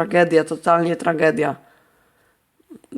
tragedia, totalnie tragedia.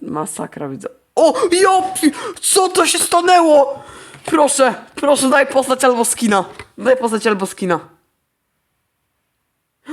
Masakra widzę. O! Ja! pi- Co to się stanęło? Proszę, proszę, daj postać albo skina. Daj postać albo skina.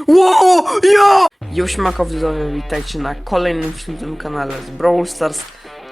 Wow! Ja! Już widzowie, witajcie na kolejnym filmie na kanale z Brawl Stars.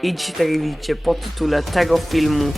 I dzisiaj, tak jak widzicie, po tytule tego filmu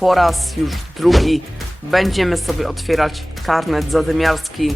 po raz już drugi będziemy sobie otwierać karnet zadymiarski.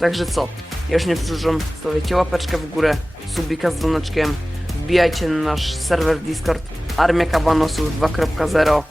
Także co? Ja już nie stawiajcie łapeczkę w górę, subika z dzwoneczkiem, wbijajcie na nasz serwer Discord Armia Kabanosów 2.0,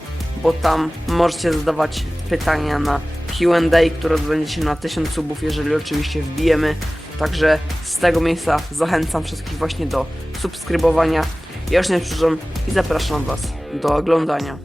bo tam możecie zadawać pytania na Q&A, które odbędzie się na 1000 subów, jeżeli oczywiście wbijemy. Także z tego miejsca zachęcam wszystkich właśnie do subskrybowania. Ja już nie przedłużam i zapraszam Was do oglądania.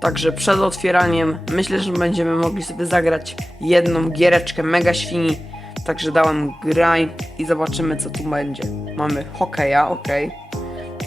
Także przed otwieraniem myślę, że będziemy mogli sobie zagrać jedną giereczkę Mega Świni. Także dałem graj i zobaczymy co tu będzie. Mamy hokeja, ok.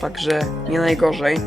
Także nie najgorzej.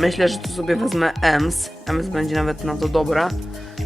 Myślę, że tu sobie wezmę EMS. EMS będzie nawet na to dobra.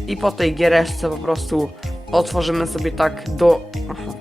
I po tej giereczce po prostu otworzymy sobie tak do... Aha,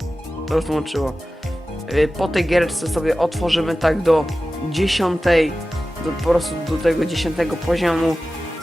rozłączyło. Y, Po tej giereczce sobie otworzymy tak do dziesiątej, do, po prostu do tego dziesiątego poziomu.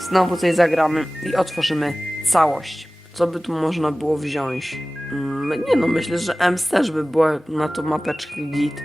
Znowu coś zagramy i otworzymy całość. Co by tu można było wziąć? Mm, nie no, myślę, że EMS też by była na to mapeczkę git.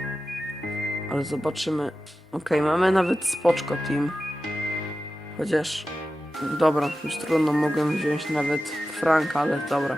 Ale zobaczymy. Okej, mamy nawet spoczko team. Chociaż... Dobra, już trudno mogę wziąć nawet Franka, ale dobra.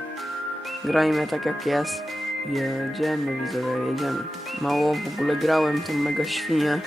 Grajmy tak jak jest. Jedziemy, widzowie, jedziemy. Mało w ogóle grałem tą mega świnię.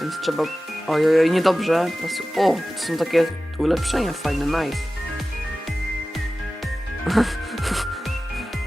Więc trzeba... Ojojoj, niedobrze. Pasu... O, to są takie ulepszenia fajne, nice.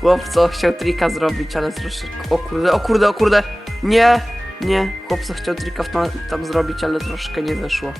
Chłopco chciał trika zrobić, ale troszeczkę... O kurde, o kurde, o kurde! Nie! Nie, chłopco chciał trika tam, tam zrobić, ale troszkę nie wyszło.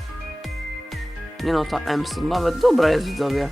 Nie no, ta Emson nawet dobra jest, widzowie.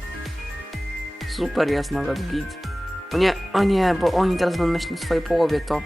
Super jest nawet git. O nie, o nie, bo oni teraz będą myśleć na swojej połowie to.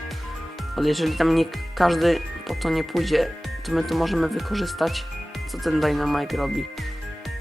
Ale jeżeli tam nie każdy po to nie pójdzie, to my to możemy wykorzystać. Co ten Dynamite robi?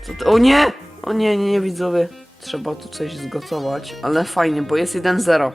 Co to? O nie! O nie, nie, nie, widzowie. Trzeba tu coś zgotować, ale fajnie, bo jest 1-0.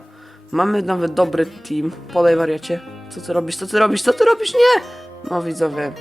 Mamy nawet dobry team. Podaj wariacie. Co ty robisz? Co ty robisz? Co ty robisz? Nie! No widzowie.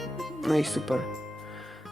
No i super.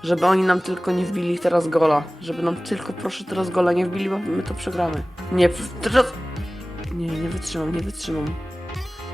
Żeby oni nam tylko nie wbili teraz gola. Żeby nam tylko proszę teraz gola nie wbili, bo my to przegramy. Nie, teraz... Nie, nie wytrzymam, nie wytrzymam.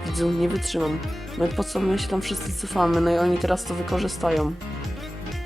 Widzu, nie wytrzymam. No i po co my się tam wszyscy cofamy? No i oni teraz to wykorzystają.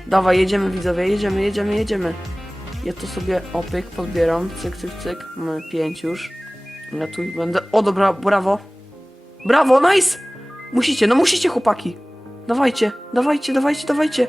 Dawaj, jedziemy widzowie, jedziemy, jedziemy, jedziemy. Ja to sobie opyk, podbieram, cyk, cyk, cyk. Mamy pięć już. Ja tu ich będę... O, dobra, brawo. Brawo, nice! Musicie, no musicie chłopaki. Dawajcie, dawajcie, dawajcie, dawajcie.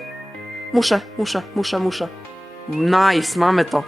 Muszę, muszę, muszę, muszę. Nice, mamy to.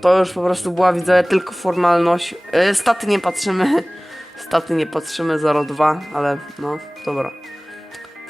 To już po prostu była, widzę, tylko formalność. Yy, staty nie patrzymy. Staty nie patrzymy, 0,2, ale no, dobra.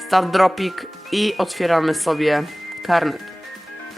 Start dropik i otwieramy sobie karnet.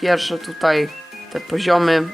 Pierwsze tutaj te poziomy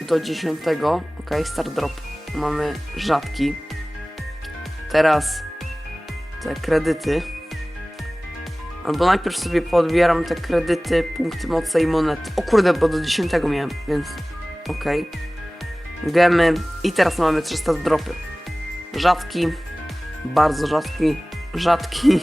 do 10. Ok, start drop. Mamy rzadki. Teraz te kredyty. Albo najpierw sobie podbieram te kredyty, punkty mocy i monety. O kurde, bo do 10 miałem, więc okej. Gemy i teraz mamy 300 dropy. Rzadki, bardzo rzadki, rzadki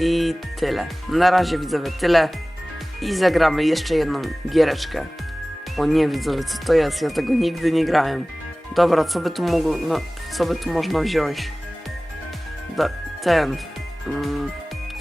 i tyle. Na razie widzowie tyle i zagramy jeszcze jedną giereczkę. O nie widzowie, co to jest? Ja tego nigdy nie grałem. Dobra, co by tu mogło, no, co by tu można wziąć? Da, ten, mm,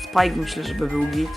Spike myślę, żeby był git.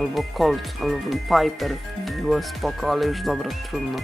Albo Colt, albo Piper by było spoko, ale już dobra, trudno.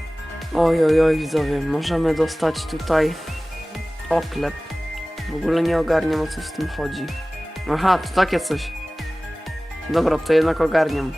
Oj, oj, oj, widzowie, możemy dostać tutaj oklep. W ogóle nie ogarniam o co z tym chodzi. Aha, to takie coś. Dobra, to jednak ogarniam.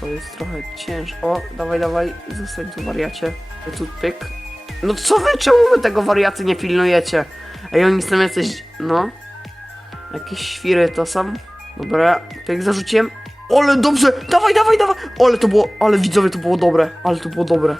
To jest trochę ciężko. O, dawaj, dawaj, zostań tu wariacie. Tu pyk. No co wy, czemu wy tego wariaty nie pilnujecie? Ej, oni są jacyś, no. Jakieś świry to są. Dobra, pyk zarzuciłem. Ale dobrze, dawaj, dawaj, dawaj. Ale to było, ale widzowie to było dobre. Ale to było dobre.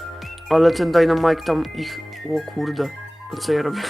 Ale ten Dynamite tam ich, o kurde. A co ja robię?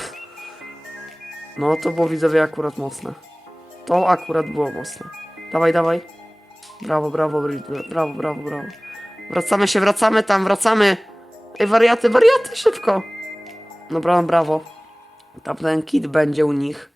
No to było widzowie akurat mocne. To akurat było mocne. Dawaj, dawaj. Brawo, brawo, br- brawo, brawo, brawo. Wracamy się, wracamy tam, wracamy. Ej, wariaty, wariaty, szybko. Dobra, brawo. Tam ten kit będzie u nich.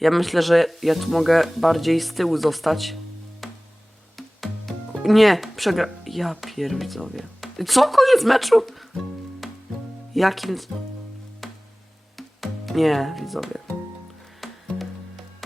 Ja myślę, że ja tu mogę bardziej z tyłu zostać. Nie, przegra... Ja pierwidzowie. Co? Koniec meczu? Jakim... Nie, widzowie.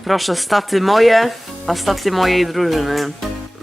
Proszę, staty moje, a staty mojej drużyny.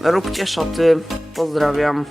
Róbcie szoty, pozdrawiam.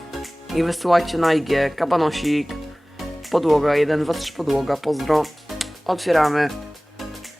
I wysyłajcie na IG, kabanosik, podłoga, 1, 2, 3 podłoga, pozdro. Otwieramy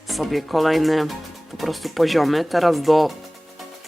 sobie kolejny po prostu poziomy. Teraz do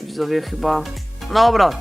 widzowie chyba. No dobra.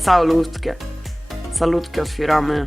Salutkie. Salutkie otwieramy.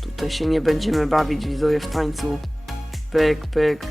Tutaj się nie będziemy bawić widzowie w tańcu. Pyk, pyk.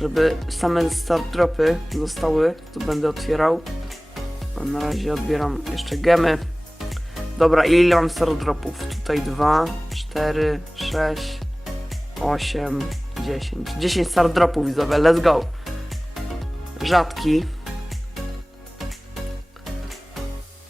Żeby same start dropy zostały, to będę otwierał. A na razie odbieram jeszcze gemy. Dobra, ile mam start dropów? Tutaj 2, 4, 6, 8, 10. 10 start dropów widzowie, let's go. Rzadki.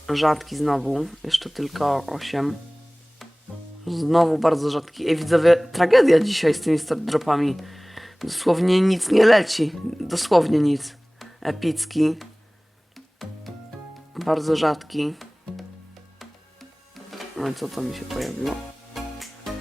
Rzadki znowu, jeszcze tylko 8. Znowu bardzo rzadki. Ej widzowie, tragedia dzisiaj z tymi start dropami. Dosłownie nic nie leci. Dosłownie nic. Epicki. Bardzo rzadki. No i co to mi się pojawiło?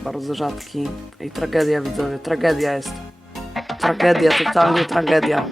Bardzo rzadki. Ej, tragedia widzowie, tragedia jest. Tragedia, totalnie tragedia.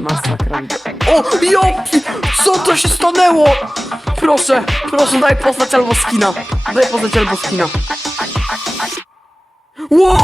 Masakra. O, jopi! Co to się stanęło? Proszę, proszę, daj postać albo skina. Daj postać albo skina. Wow,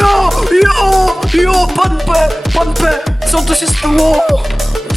jo, jo, jo, pan P, pan P, co to się stało?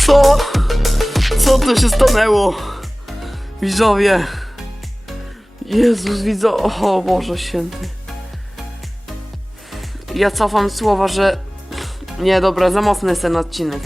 Co? Co to się stanęło? Widzowie. Jezus, widzę, o Boże święty. Ja cofam słowa, że... Nie, dobra, za mocny jest ten odcinek.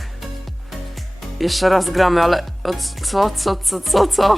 Jeszcze raz gramy, ale... Co, co, co, co, co?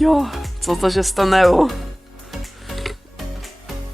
Jo, co to się stanęło?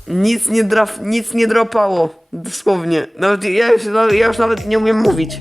Nic nie draf, nic nie dropało. Dosłownie. Nawet ja już, ja już nawet nie umiem mówić.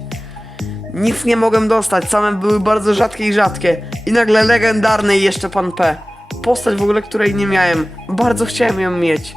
Nic nie mogłem dostać, same były bardzo rzadkie i rzadkie. I nagle legendarny jeszcze pan P. Postać w ogóle, której nie miałem. Bardzo chciałem ją mieć.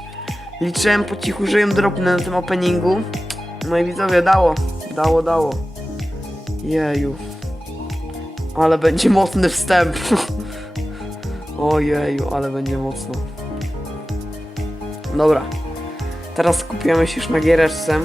Liczyłem po cichu, że ją dropnę na tym openingu. No i widzowie, dało. Dało, dało. Jeju. Ale będzie mocny wstęp. Ojeju, ale będzie mocno. Dobra. Teraz skupiamy się już na giereczce.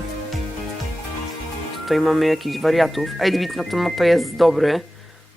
Tutaj mamy jakichś wariatów. 8-bit na tą mapę jest dobry,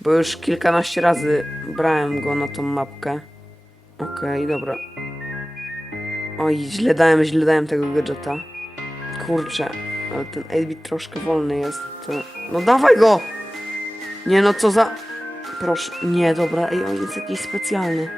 bo już kilkanaście razy brałem go na tą mapkę. Okej, dobra. Oj, źle dałem, źle dałem tego gadżeta. Kurczę, ale ten 8-bit troszkę wolny jest. No dawaj go! Nie no, co za... Proszę, nie, dobra, ej, on jest jakiś specjalny.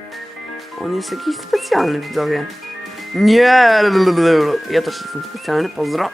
On jest jakiś specjalny, widzowie. Nie! Ja też jestem specjalny, pozdro.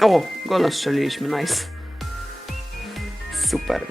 O, gola strzeliliśmy, nice. Super.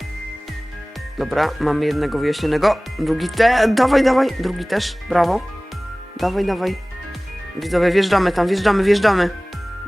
Dobra, mamy jednego wyjaśnionego. Drugi te, dawaj, dawaj. Drugi też, brawo. Dawaj, dawaj. Widzowie, wjeżdżamy tam, wjeżdżamy, wjeżdżamy.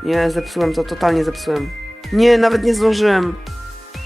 Nie, zepsułem to, totalnie zepsułem. Nie, nawet nie zdążyłem.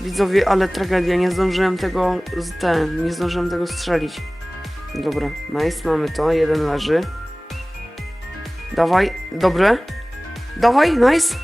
Widzowie, ale tragedia, nie zdążyłem tego, ten, nie zdążyłem tego strzelić. Dobra, nice, mamy to, jeden leży. Dawaj, dobre. Dawaj, nice.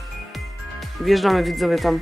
Wjeżdżamy widzowie tam.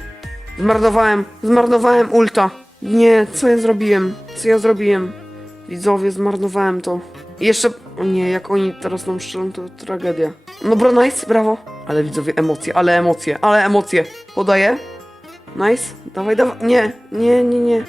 Zmarnowałem, zmarnowałem ulta. Nie, co ja zrobiłem? Co ja zrobiłem? Widzowie, zmarnowałem to. I jeszcze, o nie, jak oni teraz nam strzelą, to tragedia. No bro, nice, brawo. Ale widzowie, emocje, ale emocje, ale emocje. Podaję. Nice, dawaj, dawaj. Nie, nie, nie, nie.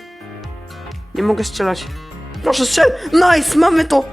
Nie mogę strzelać. Proszę, strzel. Nice, mamy to.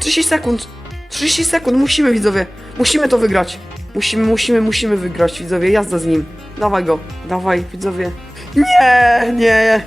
30 sekund. 30 sekund, musimy widzowie. Musimy to wygrać. Musimy, musimy, musimy wygrać widzowie. Jazda z nim. Dawaj go. Dawaj widzowie. Nie, nie.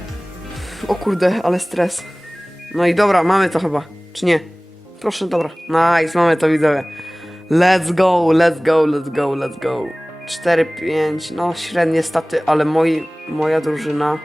O kurde, ale stres. No i dobra, mamy to chyba. Czy nie? Proszę, dobra. Nice, mamy to widzowie. Let's go, let's go, let's go, let's go. 4-5, no średnie staty, ale moi, moja drużyna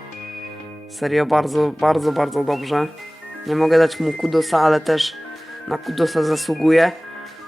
serio bardzo, bardzo, bardzo dobrze. Nie mogę dać mu kudosa, ale też na kudosa zasługuje.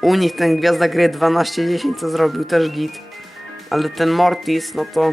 U nich ten gwiazda gry 12-10 co zrobił też git. Ale ten Mortis, no to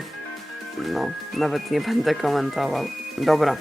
no, nawet nie będę komentował. Dobra.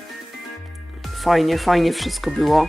Fajnie, fajnie wszystko było.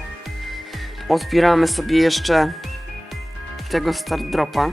Odbieramy sobie jeszcze tego start dropa.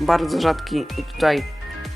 Bardzo rzadki i tutaj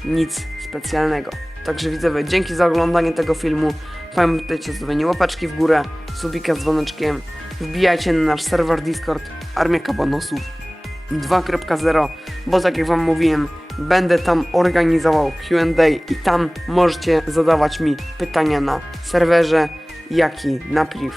nic specjalnego. Także widzowie, dzięki za oglądanie tego filmu. Pamiętajcie o zostawieniu łapeczki w górę, subika z dzwoneczkiem. Wbijajcie na nasz serwer Discord Armia Kabanosów 2.0, bo tak jak wam mówiłem, będę tam organizował Q&A i tam możecie zadawać mi pytania na serwerze, jak i na priv.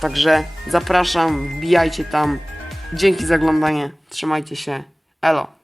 Także zapraszam, wbijajcie tam. Dzięki za oglądanie, trzymajcie się, elo.